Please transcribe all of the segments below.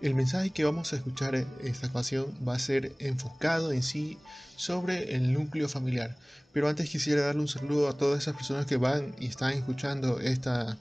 El mensaje que vamos a escuchar en esta ocasión va a ser enfocado en sí sobre el núcleo familiar. Pero antes quisiera darle un saludo a todas esas personas que van y están escuchando esta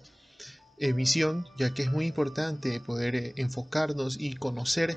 emisión, ya que es muy importante poder eh, enfocarnos y conocer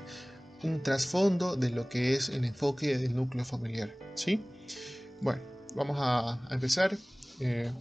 un trasfondo de lo que es el enfoque del núcleo familiar. ¿sí? Bueno, vamos a, empezar. Eh,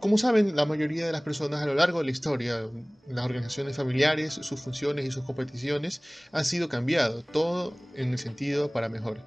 como saben, la mayoría de las personas a lo largo de la historia, las organizaciones familiares, sus funciones y sus competiciones han sido cambiados, todo en el sentido para mejor.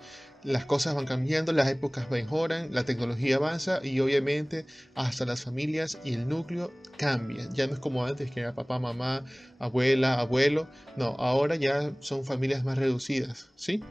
Las cosas van cambiando, las épocas mejoran, la tecnología avanza y obviamente hasta las familias y el núcleo cambian. Ya no es como antes que era papá, mamá, abuela, abuelo. No, ahora ya son familias más reducidas, ¿sí?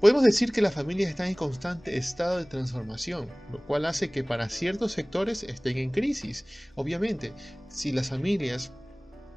Podemos decir que la familia está en constante estado de transformación, lo cual hace que para ciertos sectores estén en crisis. Obviamente, si las familias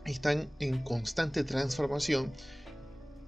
están en constante transformación,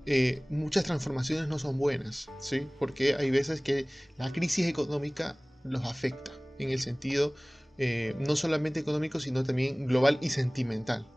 eh, muchas transformaciones no son buenas, ¿sí? porque hay veces que la crisis económica los afecta, en el sentido eh, no solamente económico, sino también global y sentimental.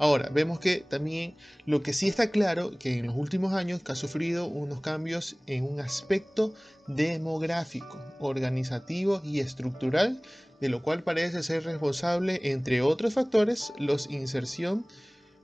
Ahora, vemos que también lo que sí está claro, que en los últimos años ha sufrido unos cambios en un aspecto demográfico, organizativo y estructural, de lo cual parece ser responsable, entre otros factores,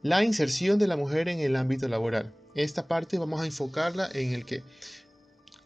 la inserción de la mujer en el ámbito laboral. Esta parte vamos a enfocarla en el que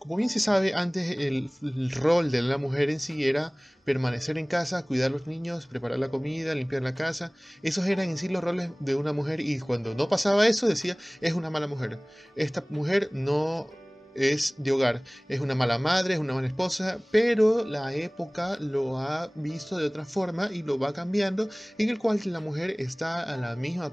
como bien se sabe, antes el, rol de la mujer en sí era permanecer en casa, cuidar a los niños, preparar la comida, limpiar la casa. Esos eran en sí los roles de una mujer y cuando no pasaba eso decía, es una mala mujer. Esta mujer no es de hogar, es una mala madre, es una mala esposa, pero la época lo ha visto de otra forma y lo va cambiando, en el cual la mujer está a la misma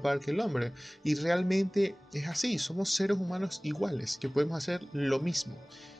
par que el hombre. Y realmente es así, somos seres humanos iguales, que podemos hacer lo mismo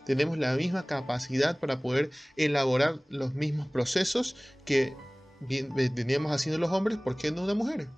tenemos la misma capacidad para poder elaborar los mismos procesos que veníamos haciendo los hombres, ¿por qué no una mujer?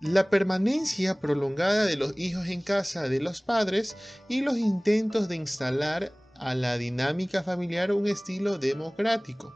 La permanencia prolongada de los hijos en casa de los padres y los intentos de instalar a la dinámica familiar un estilo democrático.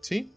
¿Sí?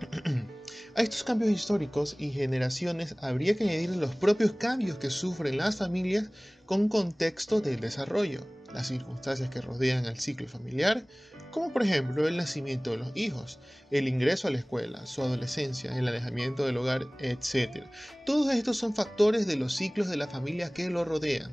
A estos cambios históricos y generaciones habría que añadir los propios cambios que sufren las familias con contexto del desarrollo las circunstancias que rodean al ciclo familiar, como por ejemplo el nacimiento de los hijos, el ingreso a la escuela, su adolescencia, el alejamiento del hogar, etc. Todos estos son factores de los ciclos de la familia que lo rodean.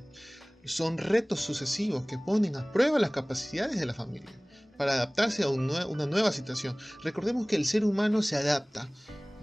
Son retos sucesivos que ponen a prueba las capacidades de la familia para adaptarse a una nueva situación. Recordemos que el ser humano se adapta.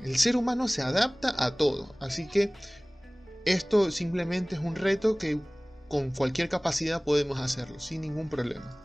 El ser humano se adapta a todo. Así que esto simplemente es un reto que con cualquier capacidad podemos hacerlo, sin ningún problema.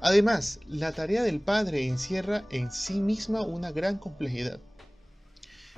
Además, la tarea del padre encierra en sí misma una gran complejidad.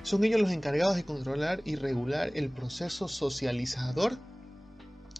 Son ellos los encargados de controlar y regular el proceso socializador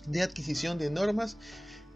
de adquisición de normas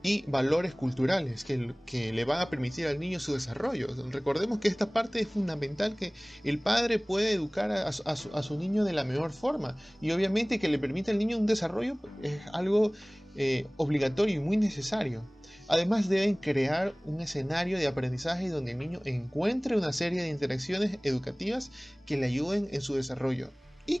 y valores culturales que, que, le van a permitir al niño su desarrollo. Recordemos que esta parte es fundamental, que el padre puede educar a, su, a, su, niño de la mejor forma y obviamente que le permita al niño un desarrollo es algo eh, obligatorio y muy necesario. Además deben crear un escenario de aprendizaje donde el niño encuentre una serie de interacciones educativas que le ayuden en su desarrollo y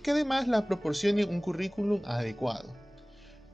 que además la proporcione un currículum adecuado.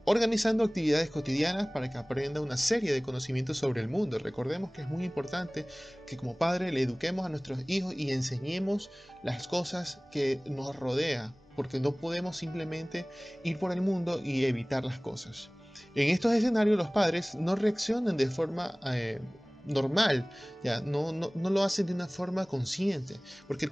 Organizando actividades cotidianas para que aprenda una serie de conocimientos sobre el mundo. Recordemos que es muy importante que como padre le eduquemos a nuestros hijos y enseñemos las cosas que nos rodean, porque no podemos simplemente ir por el mundo y evitar las cosas. En estos escenarios los padres no reaccionan de forma eh, normal, ya no, no, lo hacen de una forma consciente, porque el,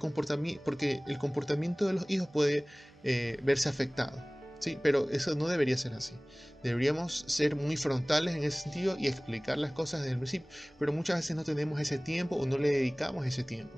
comportamiento, porque el comportamiento de los hijos puede eh, verse afectado. ¿sí? Pero eso no debería ser así. Deberíamos ser muy frontales en ese sentido y explicar las cosas desde el principio, pero muchas veces no tenemos ese tiempo o no le dedicamos ese tiempo.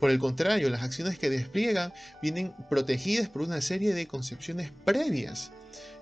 Por el contrario, las acciones que despliegan vienen protegidas por una serie de concepciones previas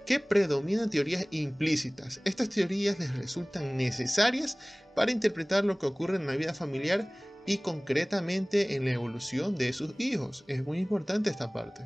que predominan teorías implícitas. Estas teorías les resultan necesarias para interpretar lo que ocurre en la vida familiar y concretamente en la evolución de sus hijos. Es muy importante esta parte.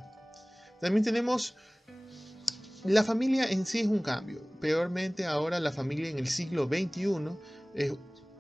También tenemos la familia en sí es un cambio. Peormente ahora la familia en el siglo XXI es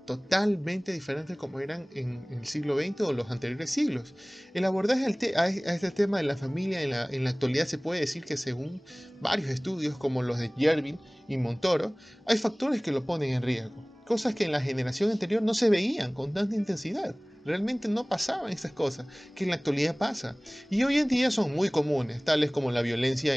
totalmente diferentes como eran en, el siglo XX o los anteriores siglos. El abordaje a, este tema de la familia en la, actualidad se puede decir que según varios estudios como los de Yervin y Montoro, hay factores que lo ponen en riesgo, cosas que en la generación anterior no se veían con tanta intensidad. Realmente no pasaban estas cosas, que en la actualidad pasa. Y hoy en día son muy comunes, tales como la violencia,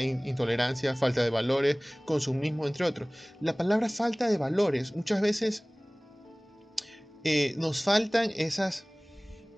intolerancia, falta de valores, consumismo, entre otros. La palabra falta de valores muchas veces eh, nos faltan esas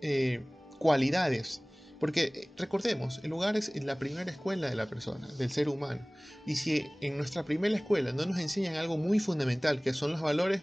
eh, cualidades. Porque recordemos, el hogar es la primera escuela de la persona, del ser humano. Y si en nuestra primera escuela no nos enseñan algo muy fundamental, que son los valores,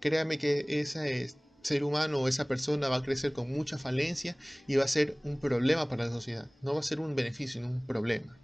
créame que ese ser humano o esa persona va a crecer con mucha falencia y va a ser un problema para la sociedad. No va a ser un beneficio, sino un problema.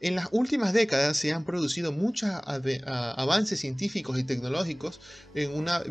En las últimas décadas se han producido muchos avances científicos y tecnológicos en una,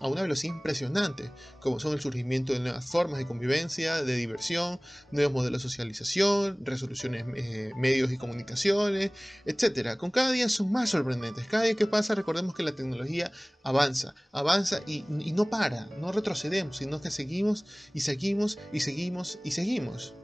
a una velocidad impresionante, como son el surgimiento de nuevas formas de convivencia, de diversión, nuevos modelos de socialización, resoluciones, eh, medios y comunicaciones, etc. Con cada día son más sorprendentes. Cada día que pasa recordemos que la tecnología avanza, avanza y, y no para, no retrocedemos, sino que seguimos y seguimos y seguimos y seguimos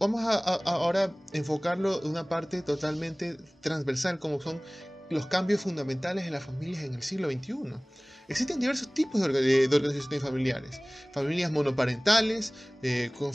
vamos a, ahora enfocarlo en una parte totalmente transversal, como son los cambios fundamentales en las familias en el siglo XXI. Existen diversos tipos de, organizaciones familiares. Familias monoparentales, eh, con,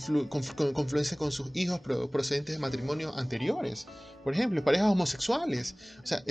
confluencia con sus hijos procedentes de matrimonios anteriores. Por ejemplo, parejas homosexuales. O sea,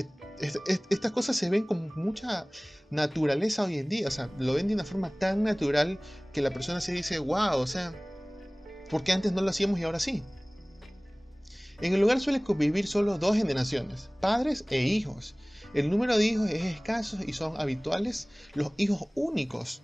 estas cosas se ven con mucha naturaleza hoy en día. O sea, lo ven de una forma tan natural que la persona se dice, wow, o sea, porque antes no lo hacíamos y ahora sí. En el lugar suele convivir solo dos generaciones, padres e hijos. El número de hijos es escaso y son habituales los hijos únicos.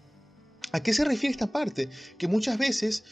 ¿A qué se refiere esta parte? Que muchas veces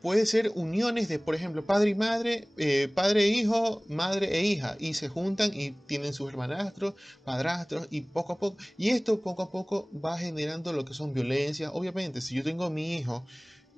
puede ser uniones de, por ejemplo, padre y madre, eh, padre e hijo, madre e hija, y se juntan y tienen sus hermanastros, padrastros, y poco a poco, y esto poco a poco va generando lo que son violencias. Obviamente, si yo tengo a mi hijo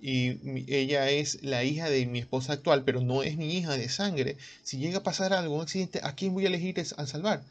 y ella es la hija de mi esposa actual, pero no es mi hija de sangre, si llega a pasar algo, un accidente, ¿a quién voy a elegir a salvar?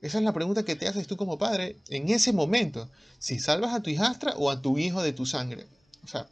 Esa es la pregunta que te haces tú como padre en ese momento. Si salvas a tu hijastra o a tu hijo de tu sangre. O sea,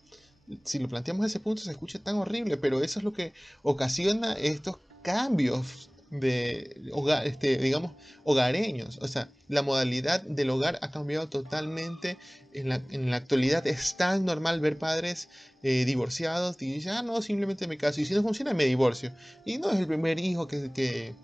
si lo planteamos a ese punto se escucha tan horrible, pero eso es lo que ocasiona estos cambios de hogar, este, digamos, hogareños. O sea, la modalidad del hogar ha cambiado totalmente. En la, en la actualidad es tan normal ver padres eh, divorciados y dicen, ah, no, simplemente me caso. Y si no funciona, me divorcio. Y no es el primer hijo que, que,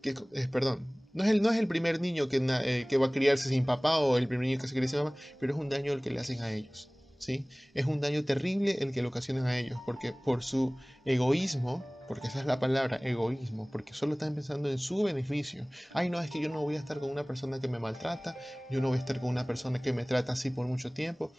que eh, perdón, no es, el, no es el primer niño que, eh, que va a criarse sin papá o el primer niño que se cría sin mamá, pero es un daño el que le hacen a ellos. ¿sí? Es un daño terrible el que le ocasionan a ellos, porque por su egoísmo, porque esa es la palabra, egoísmo, porque solo están pensando en su beneficio. Ay, no, es que yo no voy a estar con una persona que me maltrata, yo no voy a estar con una persona que me trata así por mucho tiempo,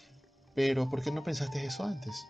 pero ¿por qué no pensaste eso antes?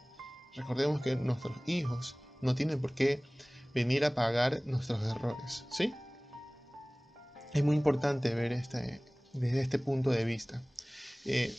Recordemos que nuestros hijos no tienen por qué venir a pagar nuestros errores, ¿sí? Es muy importante ver este, desde este punto de vista. Eh,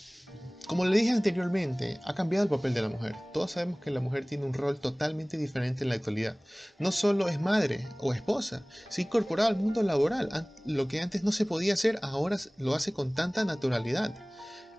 como le dije anteriormente, ha cambiado el papel de la mujer. Todos sabemos que la mujer tiene un rol totalmente diferente en la actualidad. No solo es madre o esposa, se ha incorporado al mundo laboral. Lo que antes no se podía hacer, ahora lo hace con tanta naturalidad.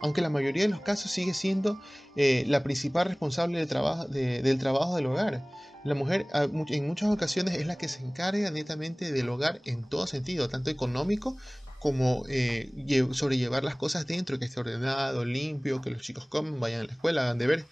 Aunque la mayoría de los casos sigue siendo eh, la principal responsable del trabajo, del trabajo del hogar. La mujer en muchas ocasiones es la que se encarga netamente del hogar en todo sentido, tanto económico como eh, sobrellevar las cosas dentro, que esté ordenado, limpio, que los chicos coman, vayan a la escuela, hagan de ver.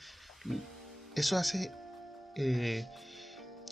Eso hace eh,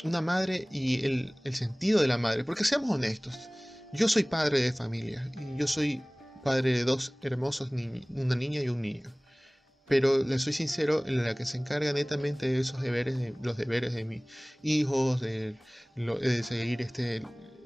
una madre y el, sentido de la madre. Porque seamos honestos, yo soy padre de familia y yo soy padre de dos hermosos niños, una niña y un niño. Pero le soy sincero, la que se encarga netamente de esos deberes, de, los deberes de mis hijos, de, de seguir este,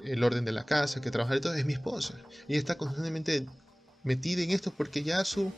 el orden de la casa, que trabajar y todo, es mi esposa. Y está constantemente metida en esto porque ya su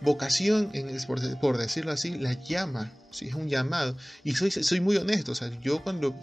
vocación, en, por, decirlo así, la llama. Sí, es un llamado. Y soy, soy muy honesto. O sea, yo cuando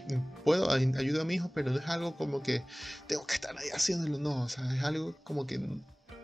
puedo ayudo a mi hijo, pero no es algo como que tengo que estar ahí haciéndolo. No, o sea, es algo como que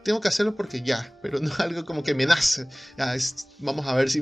tengo que hacerlo porque ya, pero no es algo como que me nace. vamos a ver si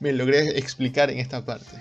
me logré explicar en esta parte.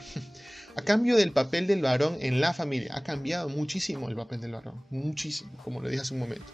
A cambio del papel del varón en la familia, ha cambiado muchísimo el papel del varón, muchísimo, como lo dije hace un momento.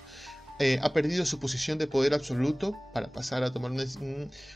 Eh, ha perdido su posición de poder absoluto para pasar a tomar unas,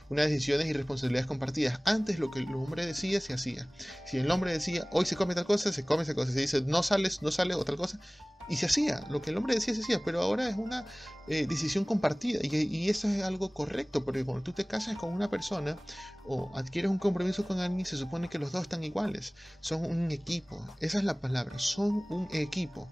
decisiones y responsabilidades compartidas. Antes lo que el hombre decía se hacía. Si el hombre decía, hoy se come tal cosa, se come esa cosa. Se dice, no sales, no sales, otra cosa. Y se hacía. Lo que el hombre decía se hacía. Pero ahora es una eh, decisión compartida. Y, y, eso es algo correcto. Porque cuando tú te casas con una persona o adquieres un compromiso con alguien, se supone que los dos están iguales. Son un equipo. Esa es la palabra. Son un equipo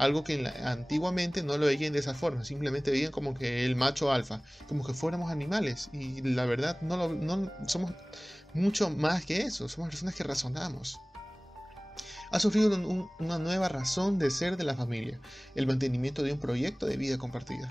algo que antiguamente no lo veían de esa forma, simplemente veían como que el macho alfa, como que fuéramos animales, y la verdad no, lo, no somos mucho más que eso, somos personas que razonamos ha sufrido una nueva razón de ser de la familia, el mantenimiento de un proyecto de vida compartida.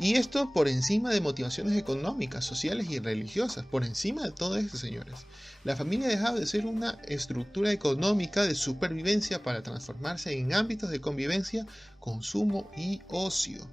Y esto por encima de motivaciones económicas, sociales y religiosas, por encima de todo esto, señores. La familia ha dejado de ser una estructura económica de supervivencia para transformarse en ámbitos de convivencia, consumo y ocio.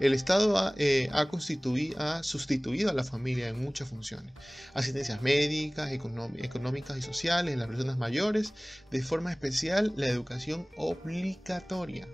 El Estado eh, ha, sustituido a la familia en muchas funciones. Asistencias médicas, económicas y sociales las personas mayores, de forma especial la educación obligatoria.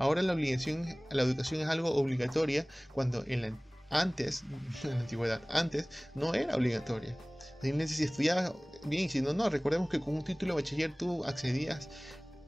Ahora la, obligación, la educación es algo obligatoria cuando en la, antes, en la antigüedad, antes no era obligatoria. Si estudiabas bien, si no, no, recordemos que con un título de bachiller tú accedías,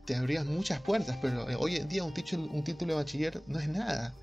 te abrías muchas puertas, pero eh, hoy en día un un título de bachiller no es nada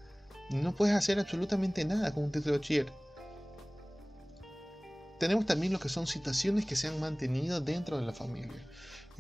no puedes hacer absolutamente nada con un título de bachiller. Tenemos también lo que son situaciones que se han mantenido dentro de la familia.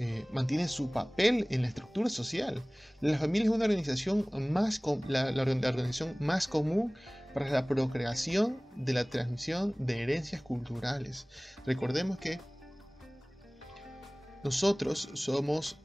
Eh, mantienen su papel en la estructura social. La familia es una organización más la, organización más común para la procreación de la transmisión de herencias culturales. Recordemos que nosotros somos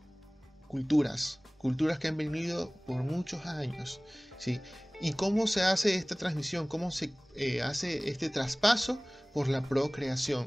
culturas, culturas que han venido por muchos años, ¿sí? ¿Y cómo se hace esta transmisión? ¿Cómo se eh, hace este traspaso por la procreación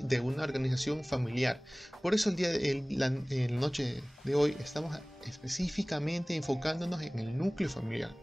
de una organización familiar? Por eso el día de la, noche de hoy estamos específicamente enfocándonos en el núcleo familiar,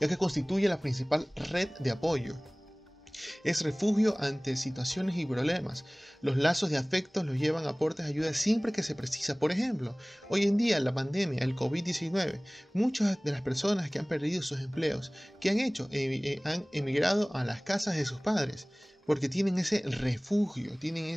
ya que constituye la principal red de apoyo es refugio ante situaciones y problemas. Los lazos de afectos los llevan a aportes de ayuda siempre que se precisa. Por ejemplo, hoy en día la pandemia, el COVID-19, muchas de las personas que han perdido sus empleos, ¿qué han hecho? Eh, han emigrado a las casas de sus padres porque tienen ese refugio, tienen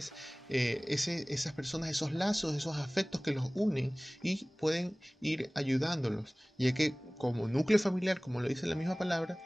eh, esas personas, esos lazos, esos afectos que los unen y pueden ir ayudándolos, ya que como núcleo familiar, como lo dice la misma palabra,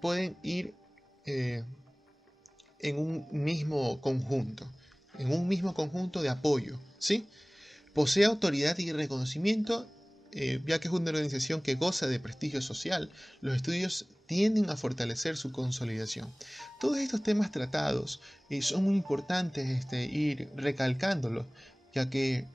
pueden ir eh, en un mismo conjunto, en un mismo conjunto de apoyo, ¿sí? Posee autoridad y reconocimiento, eh, ya que es una organización que goza de prestigio social, los estudios tienden a fortalecer su consolidación. Todos estos temas tratados y son muy importantes este, ir recalcándolos, ya que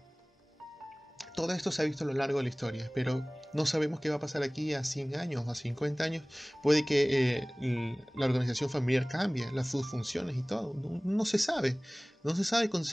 todo esto se ha visto a lo largo de la historia, pero no sabemos qué va a pasar aquí a 100 años, a 50 años. Puede que eh, la organización familiar cambie, las funciones y todo. No, se sabe. No se sabe con,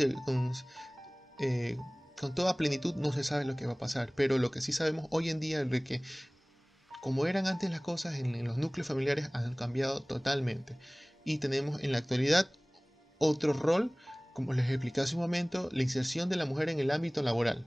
eh, con, toda plenitud, no se sabe lo que va a pasar. Pero lo que sí sabemos hoy en día es que como eran antes las cosas en, los núcleos familiares han cambiado totalmente. Y tenemos en la actualidad otro rol, como les expliqué hace un momento, la inserción de la mujer en el ámbito laboral.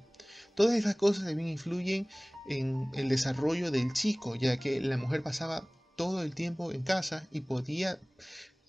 Todas estas cosas también influyen en el desarrollo del chico, ya que la mujer pasaba todo el tiempo en casa y podía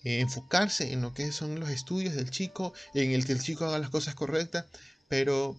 eh, enfocarse en lo que son los estudios del chico, en el que el chico haga las cosas correctas, pero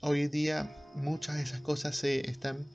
hoy en día muchas de esas cosas se están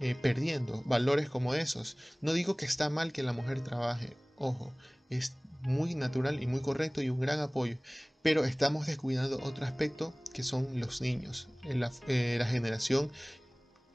eh, perdiendo, valores como esos. No digo que está mal que la mujer trabaje, ojo, es muy natural y muy correcto y un gran apoyo, pero estamos descuidando otro aspecto que son los niños, la, eh, la generación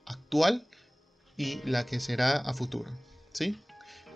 actual y la que será a futuro. ¿sí?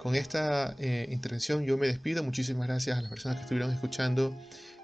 Con esta eh, intervención yo me despido. Muchísimas gracias a las personas que estuvieron escuchando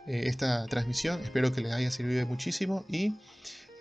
eh, esta transmisión. Espero que les haya servido muchísimo y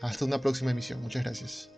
hasta una próxima emisión. Muchas gracias.